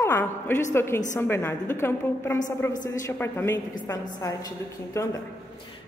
Olá, hoje estou aqui em São Bernardo do Campo para mostrar para vocês este apartamento que está no site do quinto andar.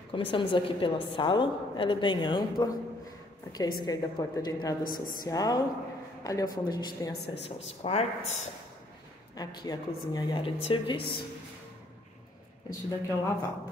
Começamos aqui pela sala, ela é bem ampla. Aqui à esquerda a porta de entrada social. Ali ao fundo a gente tem acesso aos quartos. Aqui a cozinha e a área de serviço. Este daqui é o lavabo.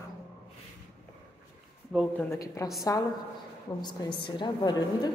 Voltando aqui para a sala, vamos conhecer a varanda.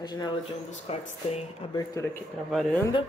A janela de um dos quartos tem abertura aqui para a varanda.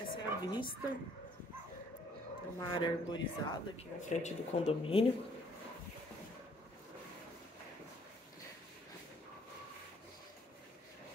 Essa é a vista. É uma área arborizada aqui na frente do condomínio.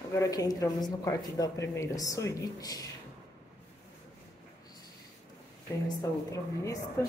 Agora aqui entramos no quarto da primeira suíte. Tem esta outra vista.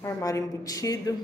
Armário embutido,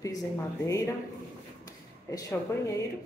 piso em madeira. Este é o banheiro.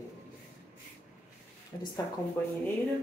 Ele está com banheira,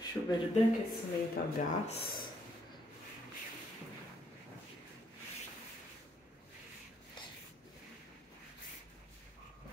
chuveiro de aquecimento a gás.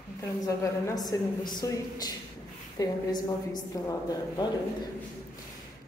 Entramos agora na segunda suíte. Tem a mesma vista lá da varanda.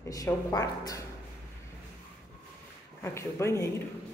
Este é o quarto. Aqui o banheiro.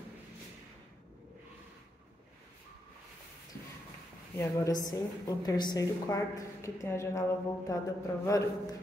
E agora sim, o terceiro quarto, que tem a janela voltada para a varanda.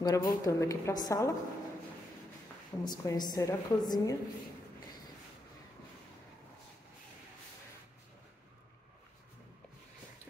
Agora voltando aqui para a sala, vamos conhecer a cozinha.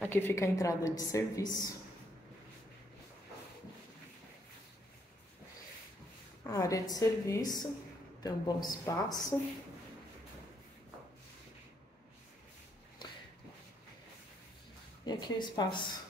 Aqui fica a entrada de serviço. A área de serviço, tem um bom espaço. E aqui o espaço.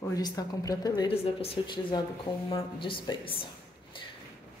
Hoje está com prateleiras, dá para ser utilizado como uma dispensa.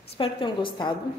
Espero que tenham gostado.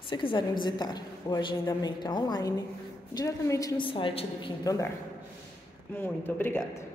Se quiserem visitar, o agendamento é online, diretamente no site do Quinto Andar. Muito obrigada!